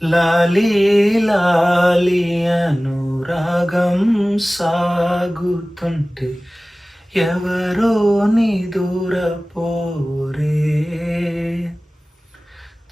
లాలి లాలి అనురాగం సాగుతుంటే ఎవరో నీ దూరపోరే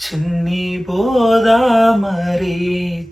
చిన్ని బోదా మరి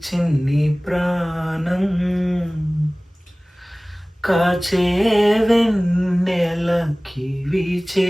చిన్ని ప్రాణం కాచే వెన్నెలకి వీచే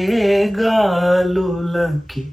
గాలులకి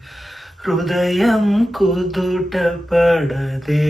హృదయం కుదుట పడదే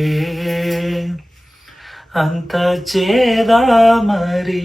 అంత చేదా మరి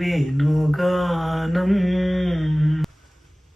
వెనుగానం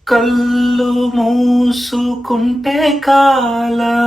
కళ్ళు మూసుకుంటే కాలమాగుతుంద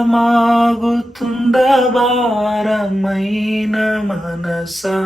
భారమైన మనసా.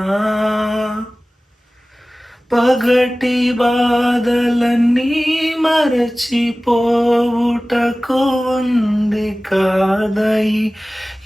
పగటి బాధలన్నీ మరచిపోవుటకు ఉంది కాదై.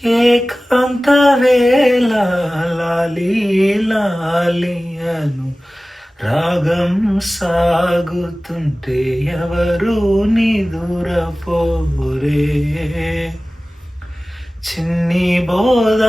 ఏకాంత వేళ లాలి అను. రాగం సాగుతుంటే ఎవరు నిదురపోరే? చిన్ని బోధ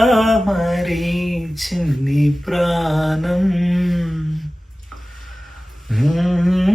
మరి చిన్ని ప్రాణం. Mm-hmm.